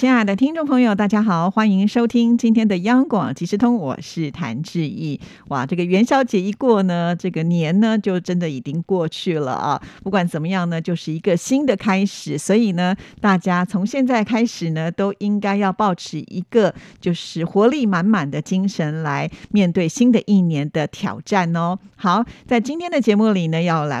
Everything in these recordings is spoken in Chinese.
亲爱的听众朋友，大家好，欢迎收听今天的央广即时通，我是谭志毅。哇，这个元宵节一过呢，这个年呢就真的已经过去了啊。不管怎么样呢，就是一个新的开始，所以呢，大家从现在开始呢，都应该要保持一个就是活力满满的精神来面对新的一年的挑战哦。好，在今天的节目里呢，要来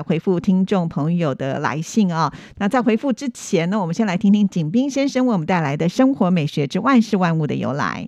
回复听众朋友的来信啊。那在回复之前呢，我们先来听听景斌先生为我们带来的。生活美学之万事万物的由来。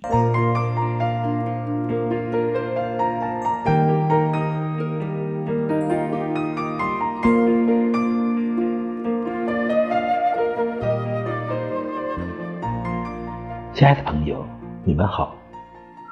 亲爱的朋友，你们好！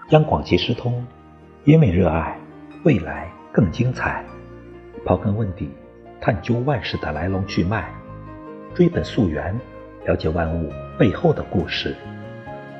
央广即时通，因为热爱未来更精彩，刨根问底，探究万事的来龙去脉，追本溯源。了解万物背后的故事，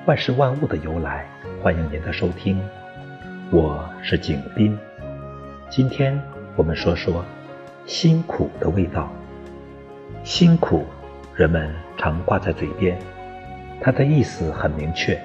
万事万物的由来。欢迎您的收听，我是景斌。今天我们说说辛苦的味道。辛苦，人们常挂在嘴边，它的意思很明确，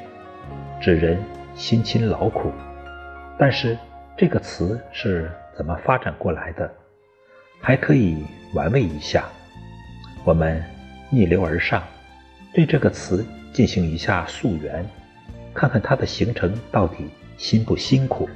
指人辛勤劳苦。但是这个词是怎么发展过来的？还可以玩味一下。我们。逆流而上，对这个词进行一下溯源，看看它的形成到底辛不辛苦。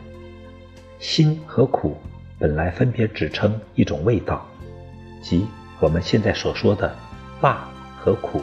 辛和苦本来分别指称一种味道，即我们现在所说的辣和苦。《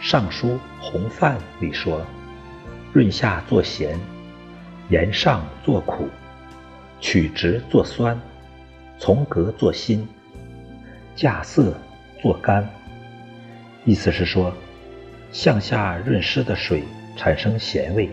尚书洪范》里说：“润下作咸，盐上作苦，曲直作酸，从革作辛，架色作甘。”意思是说，向下润湿的水产生咸味，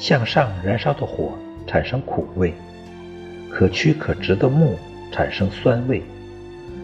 向上燃烧的火产生苦味，可曲可直的木产生酸味，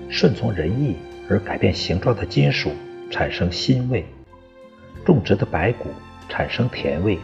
顺从人意而改变形状的金属产生辛味，种植的白骨产生甜味。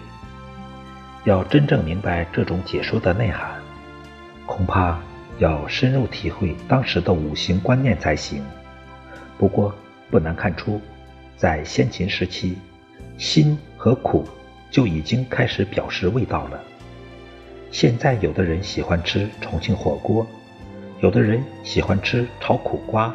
要真正明白这种解说的内涵，恐怕要深入体会当时的五行观念才行。不过，不难看出，在先秦时期，辛和苦就已经开始表示味道了。现在有的人喜欢吃重庆火锅，有的人喜欢吃炒苦瓜，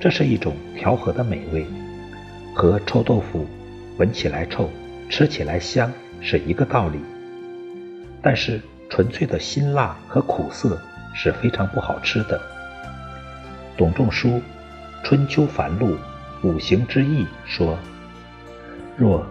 这是一种调和的美味，和臭豆腐闻起来臭，吃起来香是一个道理。但是纯粹的辛辣和苦涩是非常不好吃的。董仲舒。《春秋繁露·五行之意》说：“若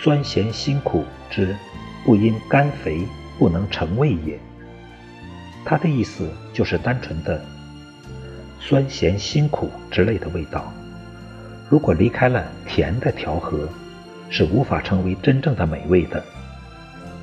酸咸辛苦之，不因甘肥不能成味也。”他的意思就是单纯的酸咸辛苦之类的味道，如果离开了甜的调和，是无法成为真正的美味的。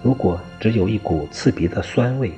如果只有一股刺鼻的酸味，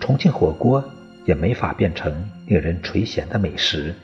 重庆火锅也没法变成令人垂涎的美食。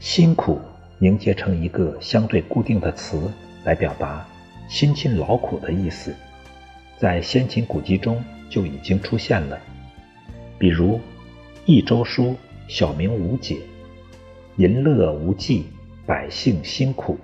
辛苦凝结成一个相对固定的词来表达辛勤劳苦的意思，在先秦古籍中就已经出现了。比如《益州书·小明无解》：“淫乐无忌，百姓辛苦。”“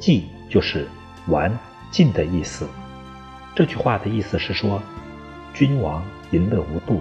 忌”就是完尽的意思。这句话的意思是说，君王淫乐无度，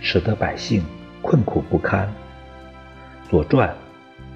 使得百姓困苦不堪。《左传》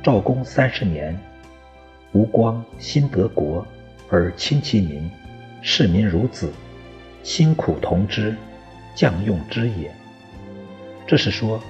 赵公三十年，吴光新得国而亲其民，视民如子，辛苦同之，将用之也。这是说，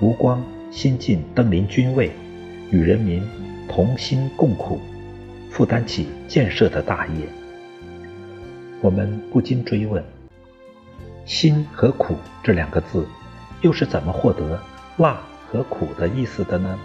吴光新晋登临君位，与人民同心共苦，负担起建设的大业。我们不禁追问：辛和苦这两个字，又是怎么获得辣？和苦的意思的呢？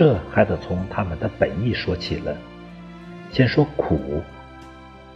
这还得从他们的本意说起了。先说苦，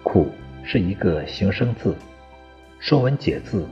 苦是一个形声字，《说文解字》：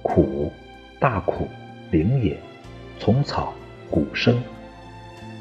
苦，大苦，灵也。从草，古生，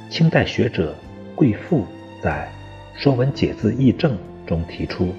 清代学者贵复在《说文解字义正》中提出：“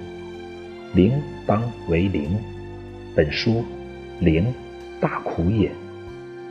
灵当为灵，本书灵大苦也，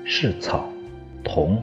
是草同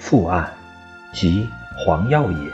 复案即黄药也。”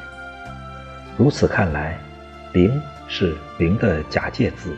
如此看来，灵是灵的假借字，《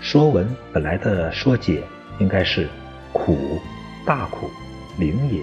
说文》本来的说解应该是苦大苦灵也。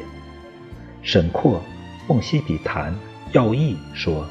沈括《梦溪笔谈要义》说：“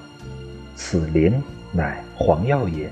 此灵乃黄药也，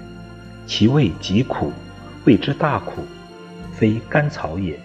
其味极苦，谓之大苦，非甘草也。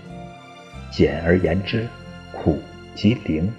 简而言之，苦即灵，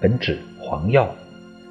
本指黄药，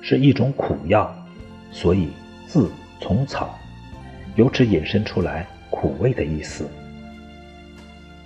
是一种苦药，所以字从草，由此引申出来苦味的意思。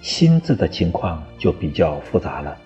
辛字的情况就比较复杂了，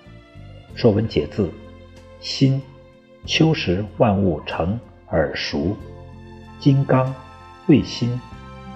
《说文解字》。心，秋时万物成而熟，金刚，胃心，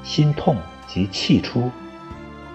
心痛即气出。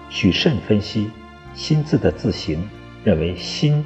许慎分析“心”字的字形，认为心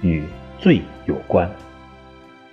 与罪有关。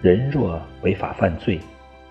人若违法犯罪，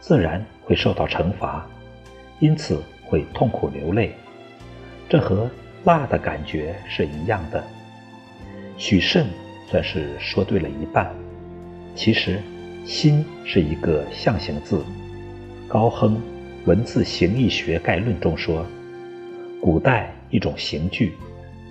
自然会受到惩罚，因此会痛苦流泪。这和辣的感觉是一样的。许慎算是说对了一半。其实，心是一个象形字。高亨《文字形意学概论》中说，古代一种刑具，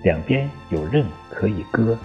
两边有刃可以割，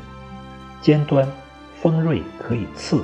尖端锋锐可以刺，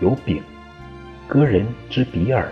有柄，割人之鼻耳，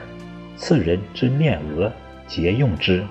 刺人之面额，皆用之。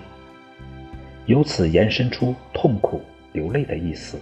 由此延伸出痛苦流泪的意思，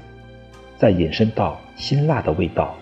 再引申到辛辣的味道，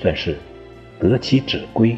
算是。得其指归。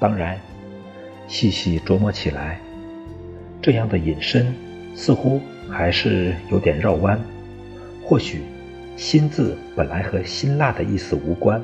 当然，细细琢磨起来，这样的引申似乎还是有点绕弯。或许“辛”字本来和辛辣的意思无关，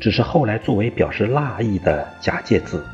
只是后来作为表示辣意的假借字。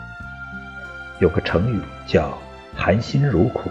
有个成语叫“含辛茹苦”，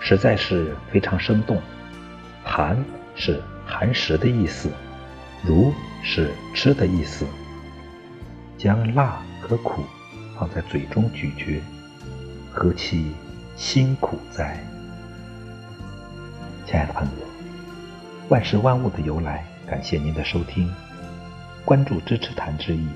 实在是非常生动。含是含食的意思，茹是吃的意思。将辣和苦放在嘴中咀嚼，何其辛苦哉！亲爱的朋友，万事万物的由来，感谢您的收听，关注支持谭之意，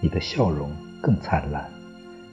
你的笑容更灿烂，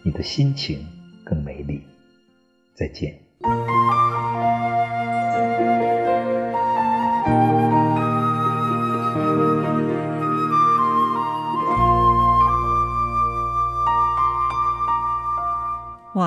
你的心情更美丽。再见。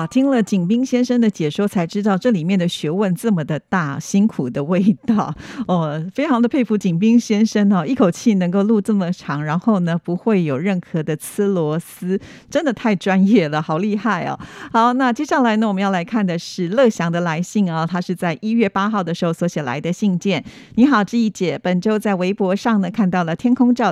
听了景斌先生的解说，才知道这里面的学问这么的大，辛苦的味道 哦，非常的佩服景斌先生哦，一口气能够录这么长，然后呢不会有任何的吃螺丝，真的太专业了，好厉害哦。好，那接下来呢，我们要来看的是乐祥的来信啊，他是在一月八号的时候所写来的信件。你好，志毅姐，本周在微博上呢看到了天空照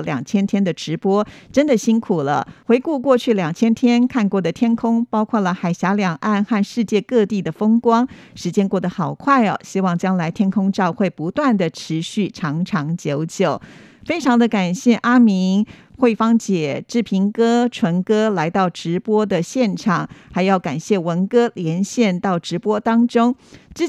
两千天的直播，真的辛苦了。回顾过去两千天看过的天空，包括了海峡。两两岸和世界各地的风光，时间过得好快哦！希望将来天空照会不断的持续，长长久久。非常的感谢阿明。慧芳姐、志平哥、纯哥来到直播的现场，还要感谢文哥连线到直播当中。之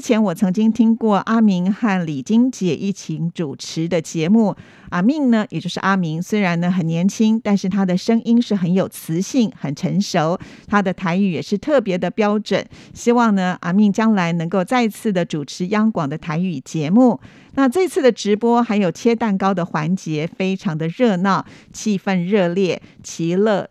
前我曾经听过阿明和李金姐一起主持的节目。阿明呢，也就是阿明，虽然呢很年轻，但是他的声音是很有磁性、很成熟，他的台语也是特别的标准。希望呢，阿明将来能够再次的主持央广的台语节目。那这次的直播还有切蛋糕的环节，非常的热闹，气氛热烈，其乐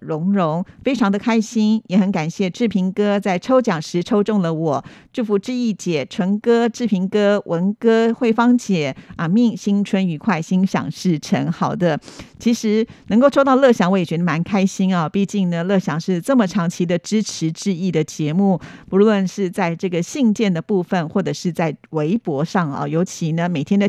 融融，非常的开心。也很感谢志平哥在抽奖时抽中了我，祝福志毅姐、纯哥、志平哥、文哥、慧芳姐，阿命新春愉快，心想事成。好的，其实能够抽到乐享，我也觉得蛮开心啊。毕竟呢，乐享是这么长期的支持志毅的节目，不论是在这个信件的部分，或者是在微博上啊，尤其呢每天。的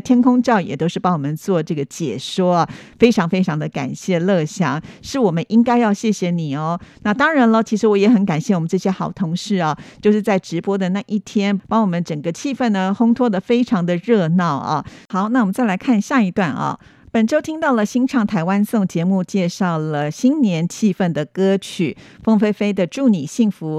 天空照也都是帮我们做这个解说，非常非常的感谢乐祥，是我们应该要谢谢你哦。那当然了，其实我也很感谢我们这些好同事啊，就是在直播的那一天，帮我们整个气氛呢烘托的非常的热闹啊。好，那我们再来看下一段啊。本周听到了新唱台湾颂节目，介绍了新年气氛的歌曲，凤飞飞的《祝你幸福》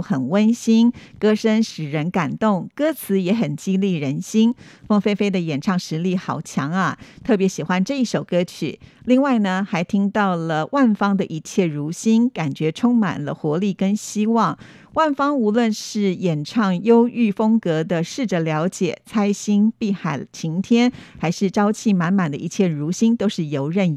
很温馨，歌声使人感动，歌词也很激励人心。凤飞飞的演唱实力好强啊，特别喜欢这一首歌曲。另外呢，还听到了万芳的一切如新，感觉充满了活力跟希望。万芳无论是演唱忧郁风格的《试着了解》、猜心、碧海晴天，还是朝气满满的一切如新，都是游刃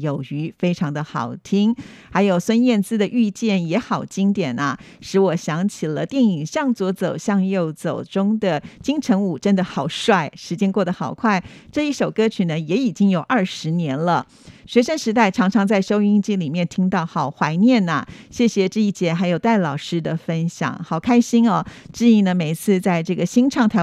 有余，非常的好听。还有孙燕姿的《遇见》也好经典啊，使我想起了电影《向左走，向右走》中的金城武，真的好帅。时间过得好快，这一首歌曲呢，也已经有二十年了。学生时代常常在收音机里面听到，好怀念呐！谢谢志毅姐还有戴老师的分享，好开心哦！志毅呢，每次在这个新唱台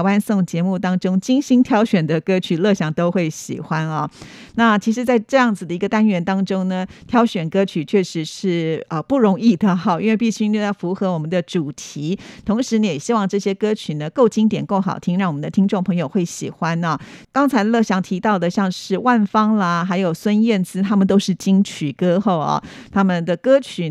湾颂节目当中精心挑选的歌曲，乐享都会喜欢哦。那其实，在这样子的一个单元当中呢，挑选歌曲确实是呃不容易的哈，因为必须要符合我们的主题，同时呢，也希望这些歌曲呢够经典、够好听，让我们的听众朋友会喜欢呢。刚才乐祥提到的，像是万芳啦，还有孙燕姿。他们都是金曲歌后啊，他们的歌曲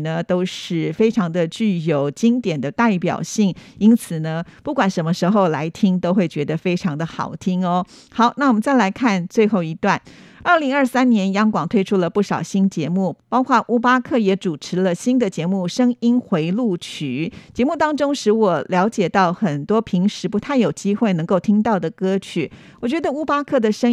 呢都是非常的具有经典的代表性，因此呢，不管什么时候来听，都会觉得非常的好听哦。好，那我们再来看最后一段。二零二三年，央广推出了不少新节目，包括乌巴克也主持了新的节目《声音回录曲》。节目当中，使我了解到很多平时不太有机会能够听到的歌曲。我觉得乌巴克的声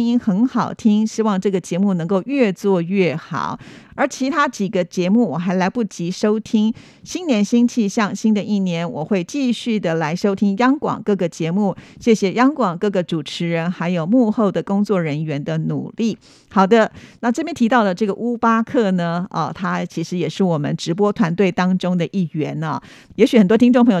音很好听，希望这个节目能够越做越好。而其他几个节目我还来不及收听。新年新气象，新的一年我会继续的来收听央广各个节目。谢谢央广各个主持人还有幕后的工作人员的努力。好的，那这边提到的这个乌巴克呢，啊，他其实也是我们直播团队当中的一员呢。也许很多听众朋友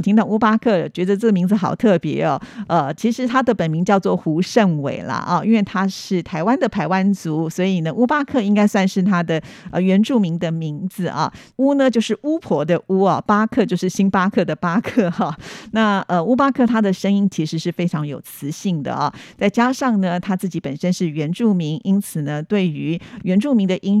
听到乌巴克，觉得这个名字好特别哦。呃，其实他的本名叫做胡胜伟啦，啊，因为他是台湾的台湾族，所以呢，乌巴克应该算是他的呃。原住民的名字啊，巫呢就是巫婆的巫啊，巴克就是星巴克的巴克哈。那呃，乌巴克他的声音其实是非常有磁性的啊，再加上呢他自己本身是原住民，因此呢对于原住民的音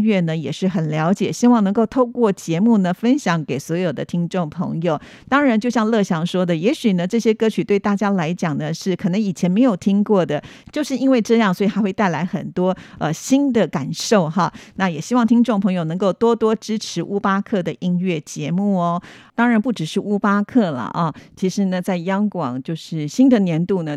乐呢也是很了解，希望能够透过节目呢分享给所有的听众朋友。当然，就像乐祥说的，也许呢这些歌曲对大家来讲呢是可能以前没有听过的，就是因为这样，所以它会带来很多呃新的感受哈。那也希望听众朋友。有能够多多支持乌巴克的音乐节目哦，当然不只是乌巴克了啊，其实呢，在央广就是新的年度呢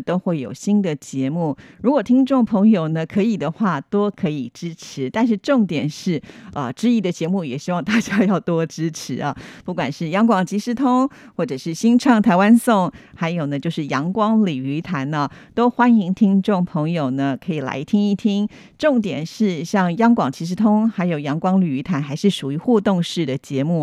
都会有新的节目，如果听众朋友呢可以的话，多可以支持，但是重点是啊，知意的节目也希望大家要多支持啊，不管是央广即时通，或者是新唱台湾颂，还有呢就是阳光鲤鱼潭呢，都欢迎听众朋友呢可以来听一听，重点是像央广即时通，还有阳光旅。鱼谈还是属于互动式的节目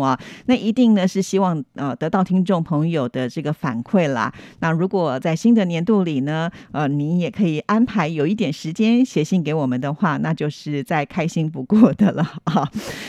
啊，那一定呢是希望呃得到听众朋友的这个反馈啦。那如果在新的年度里呢，呃，你也可以安排有一点时间写信给我们的话，那就是再开心不过的了 啊。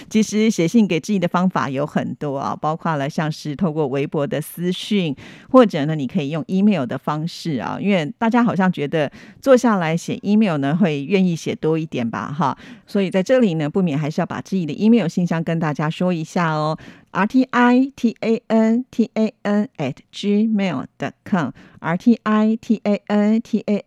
其实写信给自己的方法有很多啊，包括了像是透过微博的私讯，或者呢你可以用 email 的方式啊，因为大家好像觉得坐下来写 email 呢会愿意写多一点吧哈，所以在这里呢不免还是要把自己。的 email 信箱跟大家说一下哦，r t i t a n t a n at gmail dot com，r t i t a n t a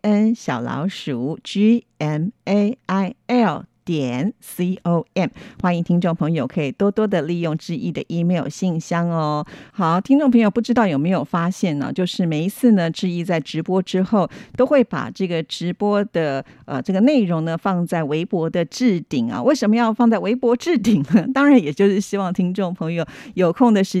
n 小老鼠 g m a i l。点 c o m，欢迎听众朋友可以多多的利用志毅的 email 信箱哦。好，听众朋友不知道有没有发现呢？就是每一次呢，志毅在直播之后，都会把这个直播的呃这个内容呢放在微博的置顶啊。为什么要放在微博置顶呢？当然，也就是希望听众朋友有空的时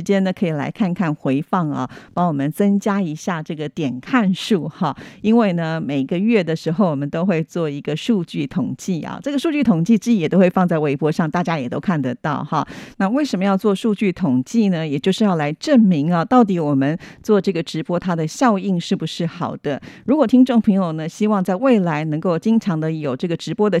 间呢，可以来看看回放啊，帮我们增加一下这个点看数哈。因为呢，每个月的时候，我们都会做一个数据统计啊，这个数据统。统计之也都会放在微博上，大家也都看得到哈。那为什么要做数据统计呢？也就是要来证明啊，到底我们做这个直播它的效应是不是好的？如果听众朋友呢希望在未来能够经常的有这个直播的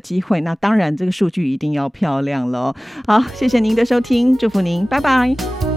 机会，那当然这个数据一定要漂亮喽。好，谢谢您的收听，祝福您，拜拜。